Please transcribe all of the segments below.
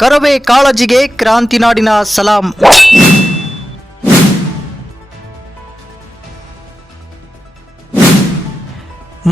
ಕರವೇ ಕಾಳಜಿಗೆ ಕ್ರಾಂತಿನಾಡಿನ ಸಲಾಂ.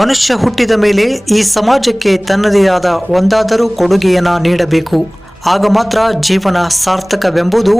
ಮನುಷ್ಯ ಹುಟ್ಟಿದ ಮೇಲೆ ಈ ಸಮಾಜಕ್ಕೆ ತನ್ನದೇ ಆದ ಒಂದಾದರೂ ಕೊಡುಗೆಯನ್ನು ನೀಡಬೇಕು. ಆಗ ಮಾತ್ರ ಜೀವನ ಸಾರ್ಥಕವೆಂಬುದು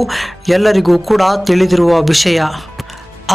ಎಲ್ಲರಿಗೂ ಕೂಡ ತಿಳಿದಿರುವ ವಿಷಯ.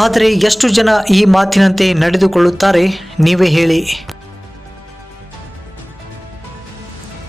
ಆದರೆ ಎಷ್ಟು ಜನ ಈ ಮಾತಿನಂತೆ ನಡೆದುಕೊಳ್ಳುತ್ತಾರೆ, ನೀವೇ ಹೇಳಿ.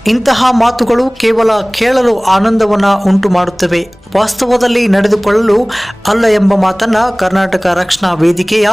ಇಂತಹ ಮಾತುಗಳು ಕೇವಲ ಕೇಳಲು ಆನಂದವನ್ನು ಉಂಟು ಮಾಡುತ್ತವೆ ವಾಸ್ತವದಲ್ಲಿ ನಡೆದುಕೊಳ್ಳಲು ಅಲ್ಲ ಎಂಬ ಮಾತನ್ನು ಕರ್ನಾಟಕ ರಕ್ಷಣಾ ವೇದಿಕೆಯ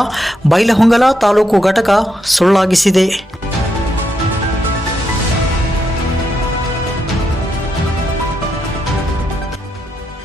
ಬೈಲಹೊಂಗಲ ತಾಲೂಕು ಘಟಕ ಸುಳ್ಳಾಗಿಸಿದೆ.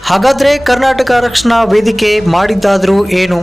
ಹಾಗಾದರೆ ಕರ್ನಾಟಕ ರಕ್ಷಣಾ ವೇದಿಕೆ ಮಾಡಿದ್ದಾದರೂ ಏನು?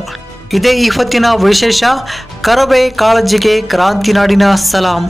ಇದೇ ಈ ಹೊತ್ತಿನ ವಿಶೇಷ ಕರವೇ ಕಾಳಜಿಗೆ ಕ್ರಾಂತಿನಾಡಿನ ಸಲಾಂ.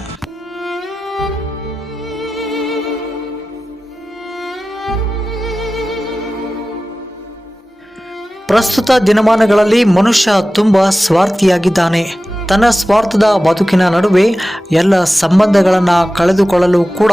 ಪ್ರಸ್ತುತ ದಿನಮಾನಗಳಲ್ಲಿ ಮನುಷ್ಯ ತುಂಬ ಸ್ವಾರ್ಥಿಯಾಗಿದ್ದಾನೆ. ತನ್ನ ಸ್ವಾರ್ಥದ ಬದುಕಿನ ನಡುವೆ ಎಲ್ಲ ಸಂಬಂಧಗಳನ್ನು ಕಳೆದುಕೊಳ್ಳಲು ಕೂಡ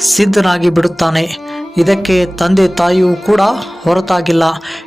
ಸಿದ್ಧನಾಗಿ ಬಿಡುತ್ತಾನೆ. ಇದಕ್ಕೆ ತಂದೆ ತಾಯಿಯೂ ಕೂಡ ಹೊರತಾಗಿಲ್ಲ.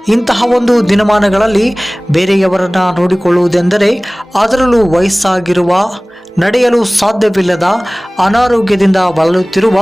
ಇಂತಹ ಒಂದು ದಿನಮಾನಗಳಲ್ಲಿ ಬೇರೆಯವರನ್ನು ನೋಡಿಕೊಳ್ಳುವುದೆಂದರೆ ಅದರಲ್ಲೂ ವಯಸ್ಸಾಗಿರುವ, ನಡೆಯಲು ಸಾಧ್ಯವಿಲ್ಲದ, ಅನಾರೋಗ್ಯದಿಂದ ಬಳಲುತ್ತಿರುವ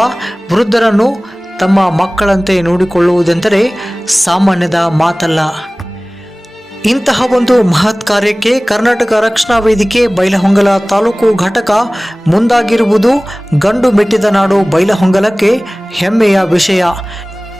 ವೃದ್ಧರನ್ನು ತಮ್ಮ ಮಕ್ಕಳಂತೆ ನೋಡಿಕೊಳ್ಳುವುದೆಂದರೆ ಸಾಮಾನ್ಯದ ಮಾತಲ್ಲ. ಇಂತಹ ಒಂದು ಮಹತ್ ಕಾರ್ಯಕ್ಕೆ ಕರ್ನಾಟಕ ರಕ್ಷಣಾ ವೇದಿಕೆ ಬೈಲಹೊಂಗಲ ತಾಲೂಕು ಘಟಕ ಮುಂದಾಗಿರುವುದು ಗಂಡು ಮೆಟ್ಟಿದ ನಾಡು ಬೈಲಹೊಂಗಲಕ್ಕೆ ಹೆಮ್ಮೆಯ ವಿಷಯ.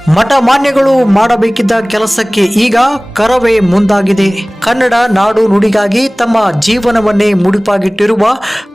ಮಠ ಮಾನ್ಯಗಳು ಮಾಡಬೇಕಿದ್ದ ಕೆಲಸಕ್ಕೆ ಈಗ ಕರವೇ ಮುಂದಾಗಿದೆ. ಕನ್ನಡ ನಾಡು ನುಡಿಗಾಗಿ ತಮ್ಮ ಜೀವನವನ್ನೇ ಮುಡಿಪಾಗಿಟ್ಟಿರುವ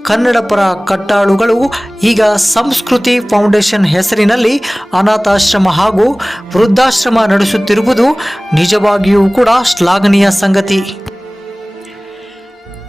ಕನ್ನಡ ಪರ ಕಟ್ಟಾಳುಗಳು ಈಗ ಸಂಸ್ಕೃತಿ ಫೌಂಡೇಶನ್ ಹೆಸರಿನಲ್ಲಿ ಅನಾಥಾಶ್ರಮ ಹಾಗೂ ವೃದ್ಧಾಶ್ರಮ ನಡೆಸುತ್ತಿರುವುದು ನಿಜವಾಗಿಯೂ ಕೂಡ ಶ್ಲಾಘನೀಯ ಸಂಗತಿ.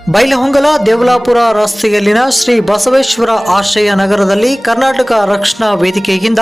ಬೈಲಹೊಂಗಲ ದೇವಲಾಪುರ ರಸ್ತೆಯಲ್ಲಿನ ಶ್ರೀ ಬಸವೇಶ್ವರ ಆಶ್ರಯ ನಗರದಲ್ಲಿ ಕರ್ನಾಟಕ ರಕ್ಷಣಾ ವೇದಿಕೆಯಿಂದ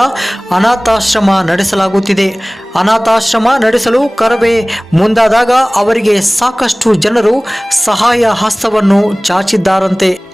ಅನಾಥಾಶ್ರಮ ನಡೆಸಲಾಗುತ್ತಿದೆ. ಅನಾಥಾಶ್ರಮ ನಡೆಸಲು ಕರವೇ ಮುಂದಾದಾಗ ಅವರಿಗೆ ಸಾಕಷ್ಟು ಜನರು ಸಹಾಯ ಹಸ್ತವನ್ನು ಚಾಚಿದ್ದಾರಂತೆ.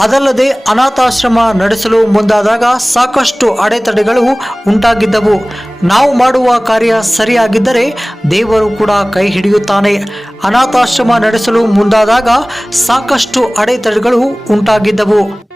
ಅದಲ್ಲದೆ ಅನಾಥಾಶ್ರಮ ನಡೆಸಲು ಮುಂದಾದಾಗ ಸಾಕಷ್ಟು ಅಡೆತಡೆಗಳು ಉಂಟಾಗಿದ್ದವು. ನಾವು ಮಾಡುವ ಕಾರ್ಯ ಸರಿಯಾಗಿದ್ದರೆ ದೇವರು ಕೂಡ ಕೈ ಹಿಡಿಯುತ್ತಾನೆ. ಅನಾಥಾಶ್ರಮ ನಡೆಸಲು ಮುಂದಾದಾಗ ಸಾಕಷ್ಟು ಅಡೆತಡೆಗಳು ಉಂಟಾಗಿದ್ದವು.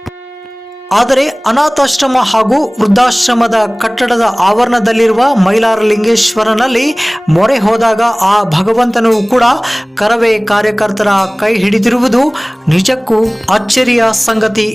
ಆದರೆ ಅನಾಥಾಶ್ರಮ ಹಾಗೂ ವೃದ್ಧಾಶ್ರಮದ ಕಟ್ಟಡದ ಆವರಣದಲ್ಲಿರುವ ಮೈಲಾರಲಿಂಗೇಶ್ವರನಲ್ಲಿ ಮೊರೆ ಹೋದಾಗ ಆ ಭಗವಂತನು ಕೂಡ ಕರವೇ ಕಾರ್ಯಕರ್ತರ ಕೈ ಹಿಡಿದಿರುವುದು ನಿಜಕ್ಕೂ ಅಚ್ಚರಿಯ ಸಂಗತಿ.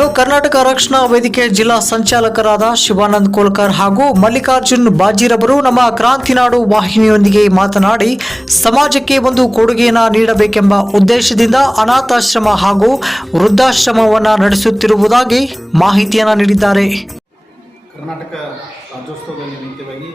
ಇನ್ನು ಕರ್ನಾಟಕ ರಕ್ಷಣಾ ವೇದಿಕೆ ಜಿಲ್ಲಾ ಸಂಚಾಲಕರಾದ ಶಿವಾನಂದ್ ಕೋಲ್ಕರ್ ಹಾಗೂ ಮಲ್ಲಿಕಾರ್ಜುನ್ ಬಾಜಿರವರು ನಮ್ಮ ಕ್ರಾಂತಿನಾಡು ವಾಹಿನಿಯೊಂದಿಗೆ ಮಾತನಾಡಿ, ಸಮಾಜಕ್ಕೆ ಒಂದು ಕೊಡುಗೆಯನ್ನು ನೀಡಬೇಕೆಂಬ ಉದ್ದೇಶದಿಂದ ಅನಾಥಾಶ್ರಮ ಹಾಗೂ ವೃದ್ಧಾಶ್ರಮವನ್ನು ನಡೆಸುತ್ತಿರುವುದಾಗಿ ಮಾಹಿತಿಯನ್ನು ನೀಡಿದ್ದಾರೆ. ಕರ್ನಾಟಕ ರಾಜ್ಯೋತ್ಸವದಲ್ಲಿ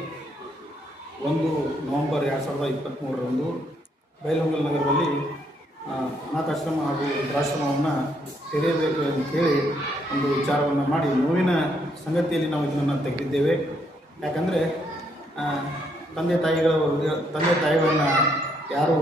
ಒಂದು ನವೆಂಬರ್ ಎರಡು ಸಾವಿರದ ಇಪ್ಪತ್ತ್ಮೂರರಂದು ಬೈಲಹೊಂಗಲ್ ನಗರದಲ್ಲಿ ಅನಾಥಾಶ್ರಮ ಹಾಗೂ ವೃದ್ಧಾಶ್ರಮವನ್ನು ತೆರೆಯಬೇಕು ಅಂತ ಹೇಳಿ ಒಂದು ವಿಚಾರವನ್ನು ಮಾಡಿ ನೋವಿನ ಸಂಗತಿಯಲ್ಲಿ ನಾವು ಇದನ್ನು ತೆಗೆದಿದ್ದೇವೆ. ಯಾಕಂದರೆ ತಂದೆ ತಾಯಿಗಳ ತಂದೆ ತಾಯಿಗಳನ್ನು ಯಾರು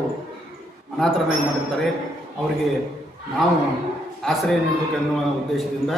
ಅನಾಥರನ್ನಾಗಿ ಮಾಡಿರ್ತಾರೆ, ಅವರಿಗೆ ನಾವು ಆಶ್ರಯ ನೀಡಬೇಕೆನ್ನುವ ಉದ್ದೇಶದಿಂದ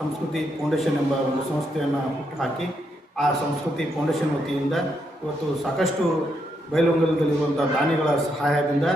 ಸಂಸ್ಕೃತಿ ಫೌಂಡೇಶನ್ ಎಂಬ ಒಂದು ಸಂಸ್ಥೆಯನ್ನು ಹುಟ್ಟುಹಾಕಿ, ಆ ಸಂಸ್ಕೃತಿ ಫೌಂಡೇಶನ್ ವತಿಯಿಂದ ಇವತ್ತು ಸಾಕಷ್ಟು ಬಯಲುಂಗಲದಲ್ಲಿರುವಂಥ ದಾನಿಗಳ ಸಹಾಯದಿಂದ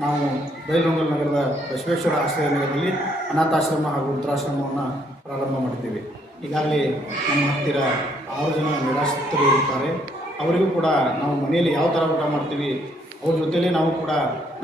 ನಾವು ಬೈಲೊಂಗಲ್ ನಗರದ ಬಸವೇಶ್ವರ ಆಶ್ರಯ ನಗರದಲ್ಲಿ ಅನಾಥಾಶ್ರಮ ಹಾಗೂ ವೃದ್ಧಾಶ್ರಮವನ್ನು ಪ್ರಾರಂಭ ಮಾಡಿದ್ದೀವಿ ಈಗಾಗಲೇ ನಮ್ಮ ಹತ್ತಿರ ಆರು ಜನ ನಿರಾಶ್ರಿತರು ಇರ್ತಾರೆ. ಅವರಿಗೂ ಕೂಡ ನಾವು ಮನೆಯಲ್ಲಿ ಯಾವ ಥರ ಊಟ ಮಾಡ್ತೀವಿ, ಅವ್ರ ಜೊತೆಲೇ ನಾವು ಕೂಡ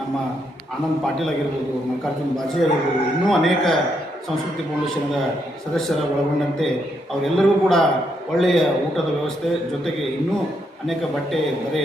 ನಮ್ಮ ಆನಂದ್ ಪಾಟೀಲ್ ಆಗಿರ್ಬೋದು, ಮಲ್ಲಿಕಾರ್ಜುನ್ ಬಾಜಿ ಆಗಿರ್ಬೋದು, ಇನ್ನೂ ಅನೇಕ ಸಂಸ್ಕೃತಿ ಫೌಂಡೇಶನ್ದ ಸದಸ್ಯರ ಒಳಗೊಂಡಂತೆ ಅವರೆಲ್ಲರಿಗೂ ಕೂಡ ಒಳ್ಳೆಯ ಊಟದ ವ್ಯವಸ್ಥೆ ಜೊತೆಗೆ ಇನ್ನೂ ಅನೇಕ ಬಟ್ಟೆ, ಬರೆ,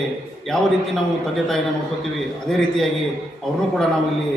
ಯಾವ ರೀತಿ ನಾವು ತಂದೆ ತಾಯಿನ ನೋಡ್ಕೋತೀವಿ ಅದೇ ರೀತಿಯಾಗಿ ಅವ್ರನ್ನೂ ಕೂಡ ನಾವು ಇಲ್ಲಿ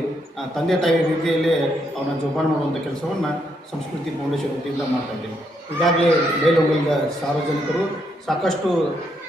ತಂದೆ ತಾಯಿ ರೀತಿಯಲ್ಲೇ ಅವನ ಜೋಪಾನ ಮಾಡುವಂಥ ಕೆಲಸವನ್ನು ಸಂಸ್ಕೃತಿ ಫೌಂಡೇಶನ್ ವತಿಯಿಂದ ಮಾಡ್ತಾ ಇದ್ದೀವಿ. ಈಗಾಗಲೇ ಮೇಲುಗಳಿಂದ ಸಾರ್ವಜನಿಕರು ಸಾಕಷ್ಟು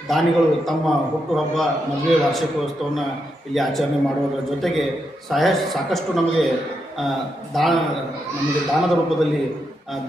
ದಾನಿಗಳು ತಮ್ಮ ಹುಟ್ಟುಹಬ್ಬ ಮದುವೆ ವಾರ್ಷಿಕೋತ್ಸವವನ್ನು ಇಲ್ಲಿ ಆಚರಣೆ ಮಾಡುವುದರ ಜೊತೆಗೆ ಸಹಾಯ ಸಾಕಷ್ಟು ನಮಗೆ ದಾನ, ನಮಗೆ ದಾನದ ರೂಪದಲ್ಲಿ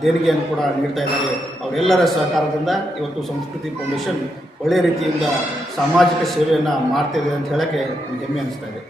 ದೇಣಿಗೆಯನ್ನು ಕೂಡ ನೀಡ್ತಾ ಇದ್ದಾರೆ. ಅವರೆಲ್ಲರ ಸಹಕಾರದಿಂದ ಇವತ್ತು ಸಂಸ್ಕೃತಿ ಫೌಂಡೇಶನ್ ಒಳ್ಳೆಯ ರೀತಿಯಿಂದ ಸಾಮಾಜಿಕ ಸೇವೆಯನ್ನು ಮಾಡ್ತಿದೆ ಅಂತ ಹೇಳೋಕ್ಕೆ ಹೆಮ್ಮೆ ಅನಿಸ್ತಾ ಇದೆ.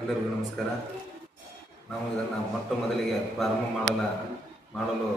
ಎಲ್ಲರಿಗೂ ನಮಸ್ಕಾರ. ನಾವು ಇದನ್ನು ಮೊಟ್ಟ ಮೊದಲಿಗೆ ಪ್ರಾರಂಭ ಮಾಡಲ ಮಾಡಲು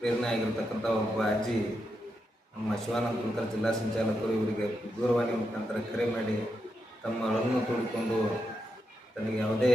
ಪ್ರೇರಣೆ ಆಗಿರತಕ್ಕಂಥ ಒಬ್ಬ ಅಜ್ಜಿ ನಮ್ಮ ಶಿವಾನಂದ ಕುಲಕರ್ ಜಿಲ್ಲಾ ಸಂಚಾಲಕರು ಇವರಿಗೆ ದೂರವಾಣಿ ಮುಖಾಂತರ ಕರೆ ಮಾಡಿ ತಮ್ಮ ಅಳನ್ನು ತೋಡಿಕೊಂಡು ತನಗೆ ಯಾವುದೇ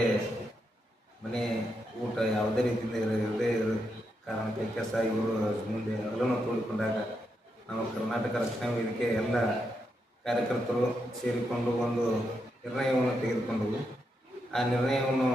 ಮನೆ ಊಟ ಯಾವುದೇ ರೀತಿಯಿಂದ ಇರದೇ ಇರೋ ಕಾರಣಕ್ಕೆ ಕೆಲಸ ಇವರು ಮುಂದೆ ಅಳನ್ನು ತೋಡಿಕೊಂಡಾಗ ನಮ್ಮ ಕರ್ನಾಟಕ ರಕ್ಷಣಾ ವೇದಿಕೆ ಎಲ್ಲ ಕಾರ್ಯಕರ್ತರು ಸೇರಿಕೊಂಡು ಒಂದು ನಿರ್ಣಯವನ್ನು ತೆಗೆದುಕೊಂಡವು. ಆ ನಿರ್ಣಯವನ್ನು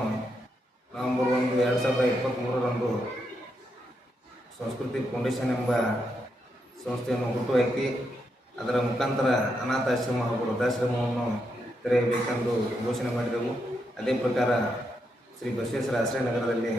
ನವೆಂಬರ್ ಒಂದು ಎರಡು ಸಾವಿರದ ಇಪ್ಪತ್ತ್ಮೂರರಂದು ಸಂಸ್ಕೃತಿ ಫೌಂಡೇಶನ್ ಎಂಬ ಸಂಸ್ಥೆಯನ್ನು ಹುಟ್ಟುಹಾಕಿ, ಅದರ ಮುಖಾಂತರ ಅನಾಥಾಶ್ರಮ ಹಾಗೂ ವೃದ್ಧಾಶ್ರಮವನ್ನು ತೆರೆಯಬೇಕೆಂದು ಘೋಷಣೆ ಮಾಡಿದೆವು. ಅದೇ ಪ್ರಕಾರ ಶ್ರೀ ಬಸವೇಶ್ವರ ಆಶ್ರಯ ನಗರದಲ್ಲಿ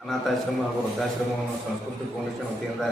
ಅನಾಥಾಶ್ರಮ ಹಾಗೂ ವೃದ್ಧಾಶ್ರಮವನ್ನು ಸಂಸ್ಕೃತಿ ಫೌಂಡೇಶನ್ ವತಿಯಿಂದ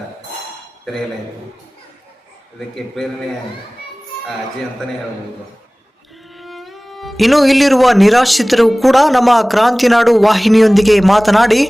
ತೆರೆಯಲಾಯಿತು. ಇದಕ್ಕೆ ಪ್ರೇರಣೆ ಆ ಅಜ್ಜಿ ಅಂತಲೇ ಹೇಳ್ಬೋದು. ಇನ್ನು ಇಲ್ಲಿರುವ ನಿರಾಶ್ರಿತರು ಕೂಡ ನಮ್ಮ ಕ್ರಾಂತಿನಾಡು ವಾಹಿನಿಯೊಂದಿಗೆ ಮಾತನಾಡಿ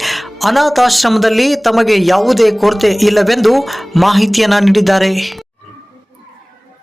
ಅನಾಥಾಶ್ರಮದಲ್ಲಿ ತಮಗೆ ಯಾವುದೇ ಕೊರತೆ ಇಲ್ಲವೆಂದು ಮಾಹಿತಿಯನ್ನು ನೀಡಿದ್ದಾರೆ.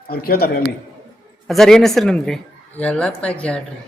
ಅವ್ರು ಕೇಳ್ತಾರೆ ಅಲ್ಲಿ. ಸರ್ ಏನು ಹೆಸರು ನಿಮ್ದು? ಎಲ್ಲಪ್ಪ ಜಾಡ್ರಿ.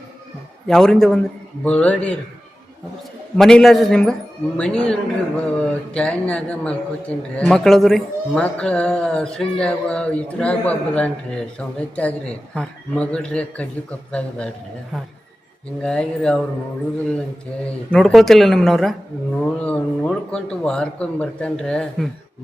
ಯಾವರಿಂದ ಬಂದ್ರಿ? ರೀ. ಮನೆ ಇಲ್ಲ ನಿಮ್ಗೆ? ಮನಿ ಇಲ್ರಿ ಟ್ಯಾನ್ಯಾಗ ಮಲ್ಕೋತೀನಿ ರೀ ಮಕ್ಕಳದು ರೀ? ಮಕ್ಳ ಸುಳ್ಳ್ಯಾಗ ಇದ್ರಾಗ ಒಬ್ಬದಾನ್ರಿ ಸೌಲತ್ಯಾಗ್ರಿ ರೀ ಮಗಳ್ರಿ ಕಡ್ಲಿ ಕಪ್ಪದಾಗದಾಡ್ರಿ ಹಿಂಗಾಗಿ ರೀ ಅವ್ರು ನೋಡುದಿಲ್ಲ ಅಂತೇಳಿ ನೋಡ್ಕೋತಿಲ್ಲ ನಿಮ್ಮನವ್ರ? ನೋಡ್ ನೋಡ್ಕೊಂತ ವಾರ್ಕೊಂಡ್ ಬರ್ತಾನ್ರಿ.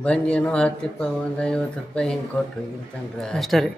ಬಂದು ಏನೋ ಹತ್ತಿಪ್ಪ ಒಂದು ಐವತ್ತು ರೂಪಾಯಿ ಹಿಂಗೆ ಕೊಟ್ಟು ಹೋಗಿರ್ತಾನ್ರಿ. ಅಷ್ಟೇ ರೀ.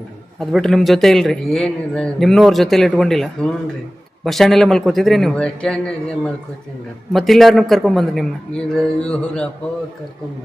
ರೀ. ಅದು ಬಿಟ್ಟು ನಿಮ್ಮ ಜೊತೆ ಇಲ್ರಿ? ಏನಿಲ್ಲ. ನಿಮ್ಮನವ್ರ ಜೊತೆಲಿ ಇಟ್ಕೊಂಡಿಲ್ಲ? ಹ್ಞೂ ರೀ ಬಸ್ ಸ್ಟ್ಯಾಂಡಲ್ಲೇ ಮಲ್ಕೋತಿದ್ರಿ ನೀವು? ಬಸ್ ಸ್ಟ್ಯಾಂಡಾಗೆ ಮಲ್ಕೋತೀನಿ ಮತ್ತೆ ಇಲ್ಲ ಯಾರು ಕರ್ಕೊಂಡ್ ಬಂದ್ರಿ ನಿಮ್ಮ? ಈಗ ಇವ್ರ ಅಪ್ಪ ಕರ್ಕೊಂಡ್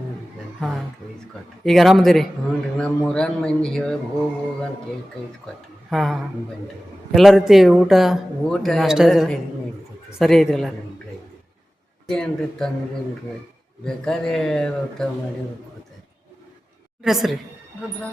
ಹಾಂ. ಕೈಸ್ಕೊಟ್ರಿ ಈಗ ಆರಾಮದಿರಿ? ಹ್ಞೂ ರೀ ನಮ್ಮ ಊರನ್ ಮಂದಿ ಹೇಳಿ ಹೋಗಿ ಹೋಗ ಅಂತ ಹೇಳಿ ಕೈಸ್ಕೊಟ್ರಿ ಹಾಂ ಹಾಂ. ಬನ್ರಿ. ಎಲ್ಲ ರೀತಿ ಊಟ ಊಟ ನಾಷ್ಟ ಎಲ್ಲ ಸರಿ ನಡೀತೈತಿ. ಸರಿ ಐತ್ರಲ್ಲ ಏನ್ರಿ ತೊಂದ್ರೇನ್ರಿ ಬೇಕಾದ್ರೆ ಊಟ ಮಾಡಿ ಕೊಡ್ತಾರೆ ರುದ್ರ.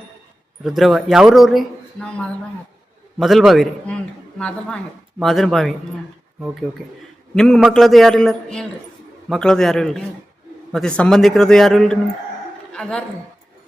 ರುದ್ರವ. ಯಾವ್ರವ್ರಿ ನಾವು ಮೊದಲು ಬಾವಿ ಮೊದಲ ಬಾವಿ ರೀ? ಹ್ಞೂ ರೀ ಮೊದಲು ಬಾವಿ ಮಾದನ ಬಾವಿ? ಓಕೆ ಓಕೆ ನಿಮ್ಗೆ ಮಕ್ಳದು ಯಾರು ಇಲ್ಲ? ಮಕ್ಕಳದು ಮಕ್ಳದು ಯಾರು ಇಲ್ಲ ಮತ್ತೆ ಮತ್ತು ಸಂಬಂಧಿಕರದು ಯಾರು ಇಲ್ಲ ರೀ ನಿಮ್ಗೆ? ಅದಾರ ರೀ.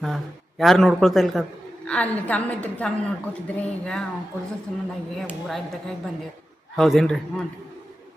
ಹಾಂ ಯಾರು ನೋಡ್ಕೊಳ್ತಾ ಇಲ್ಲ ಕಾರ್ ಅಲ್ಲಿ ತಮ್ಮ ಇದ್ರಿ ತಮ್ಮ ನೋಡ್ಕೊತಿದ್ರಿ ಈಗ ಕುಡಿದ ಸಂಬಂಧಾಗಿ ಊರಾಗ ಬೇಕಾಗಿ ಬಂದೇವಿ ಹೌದೇನು ರೀ ಹ್ಞೂ ರೀ.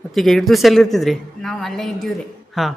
ಮತ್ತೀಗ ಎರಡು ದಿವಸ ಎಲ್ಲಿ ಇರ್ತಿದ್ರಿ? ನಾವು ಅಲ್ಲೇ ಇದ್ದೀವಿ ರೀ. ಹಾಂ.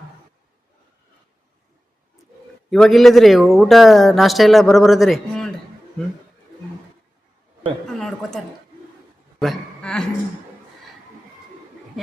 ಇವಾಗ ಇಲ್ಲಿದ್ರಿ ಊಟ ನಾಷ್ಟ ಎಲ್ಲ ಬರೋಬರದ್ರಿ ಹ್ಞೂ ರೀ. ಹ್ಞೂ ನೋಡ್ಕೋತಾರೆ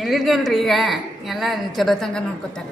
ಎಲ್ಲಿದ್ದೇನ್ರಿ ಈಗ? ಎಲ್ಲ ಚಲೋ ತಂಗ ನೋಡ್ಕೋತಾರೆ.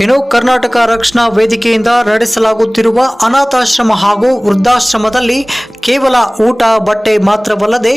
ಇನ್ನು ಕರ್ನಾಟಕ ರಕ್ಷಣಾ ವೇದಿಕೆಯಿಂದ ನಡೆಸಲಾಗುತ್ತಿರುವ ಅನಾಥಾಶ್ರಮ ಹಾಗೂ ವೃದ್ಧಾಶ್ರಮದಲ್ಲಿ ಕೇವಲ ಊಟ ಬಟ್ಟೆ ಮಾತ್ರವಲ್ಲದೆ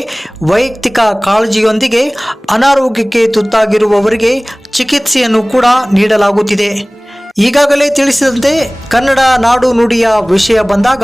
ವೈಯಕ್ತಿಕ ಕಾಳಜಿಯೊಂದಿಗೆ ಅನಾರೋಗ್ಯಕ್ಕೆ ತುತ್ತಾಗಿರುವವರಿಗೆ ಚಿಕಿತ್ಸೆಯನ್ನು ಕೂಡ ನೀಡಲಾಗುತ್ತಿದೆ. ಈಗಾಗಲೇ ತಿಳಿಸಿದಂತೆ ಕನ್ನಡ ನಾಡು ನುಡಿಯ ವಿಷಯ ಬಂದಾಗ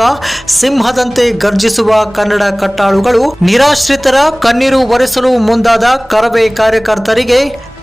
ಸಿಂಹದಂತೆ ಗರ್ಜಿಸುವ ಕನ್ನಡ ಕಟ್ಟಾಳುಗಳು ನಿರಾಶ್ರಿತರ ಕಣ್ಣೀರು ಒರೆಸಲು ಮುಂದಾದ ಕರವೇ ಕಾರ್ಯಕರ್ತರಿಗೆ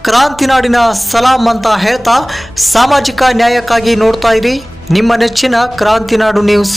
ಕ್ರಾಂತಿನಾಡಿನ ಸಲಾಂ ಅಂತ ಹೇಳ್ತಾ ಸಾಮಾಜಿಕ ನ್ಯಾಯಕ್ಕಾಗಿ ನೋಡ್ತಾ ಇರಿ. ನಿಮ್ಮ ನೆಚ್ಚಿನ ಕ್ರಾಂತಿನಾಡು ನ್ಯೂಸ್.